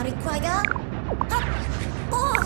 Spider. Hop. Oh,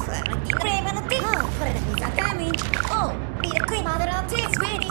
Ray Manati. Oh, for the pizza coming. Oh, be the queen mother of this. Where is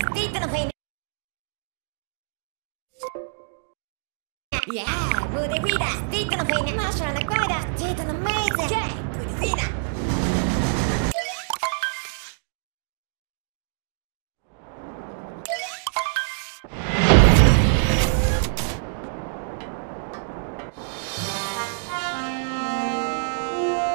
la guarda. Tita no amazing. Yeah, Woody Vida. Yeah.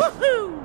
Woohoo!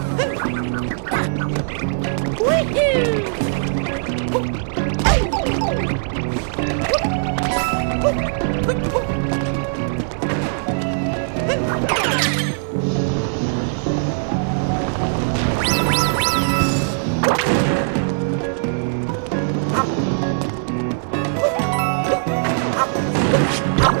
Ha!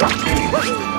ウフフ。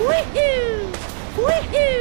Woohoo! Woohoo!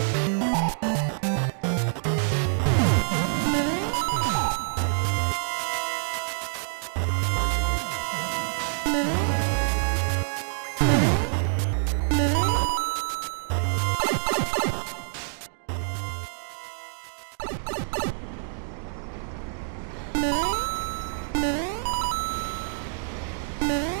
Woohoo!